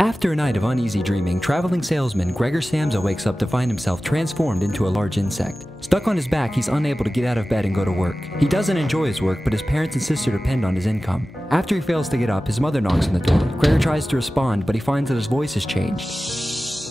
After a night of uneasy dreaming, traveling salesman Gregor Samsa wakes up to find himself transformed into a large insect. Stuck on his back, he's unable to get out of bed and go to work. He doesn't enjoy his work, but his parents and sister depend on his income. After he fails to get up, his mother knocks on the door. Gregor tries to respond, but he finds that his voice has changed.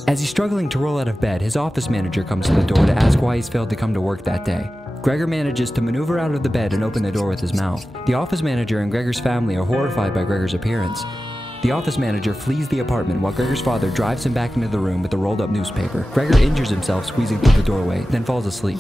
As he's struggling to roll out of bed, his office manager comes to the door to ask why he's failed to come to work that day. Gregor manages to maneuver out of the bed and open the door with his mouth. The office manager and Gregor's family are horrified by Gregor's appearance. The office manager flees the apartment while Gregor's father drives him back into the room with a rolled up newspaper. Gregor injures himself squeezing through the doorway, then falls asleep.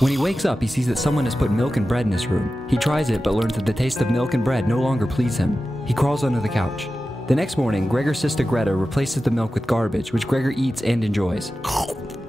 When he wakes up, he sees that someone has put milk and bread in his room. He tries it, but learns that the taste of milk and bread no longer please him. He crawls under the couch. The next morning, Gregor's sister Greta replaces the milk with garbage, which Gregor eats and enjoys.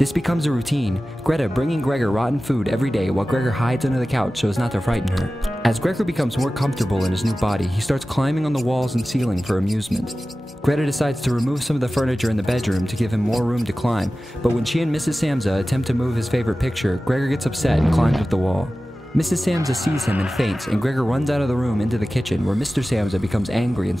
This becomes a routine, Greta bringing Gregor rotten food every day while Gregor hides under the couch so as not to frighten her. As Gregor becomes more comfortable in his new body, he starts climbing on the walls and ceiling for amusement. Greta decides to remove some of the furniture in the bedroom to give him more room to climb, but when she and Mrs. Samsa attempt to move his favorite picture, Gregor gets upset and climbs up the wall. Mrs. Samsa sees him and faints, and Gregor runs out of the room into the kitchen where Mr. Samsa becomes angry and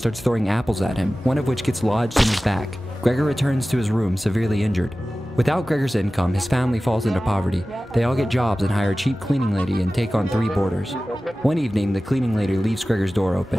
starts throwing apples at him, one of which gets lodged in his back. Gregor returns to his room severely injured. Without Gregor's income, his family falls into poverty. They all get jobs and hire a cheap cleaning lady and take on three boarders. One evening, the cleaning lady leaves Gregor's door open.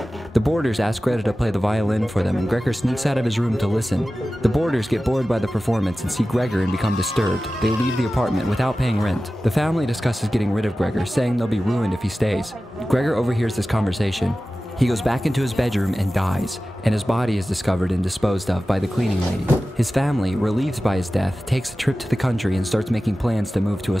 The boarders ask Greta to play the violin for them, and Gregor sneaks out of his room to listen. The boarders get bored by the performance and see Gregor and become disturbed. They leave the apartment without paying rent. The family discusses getting rid of Gregor, saying they'll be ruined if he stays. Gregor overhears this conversation. He goes back into his bedroom and dies, and his body is discovered and disposed of by the cleaning lady. His family, relieved by his death, takes a trip to the country and starts making plans to move to a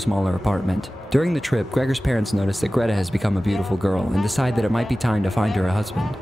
smaller apartment. During the trip, Gregor's parents notice that Greta has become a beautiful girl and decide that it might be time to find her a husband.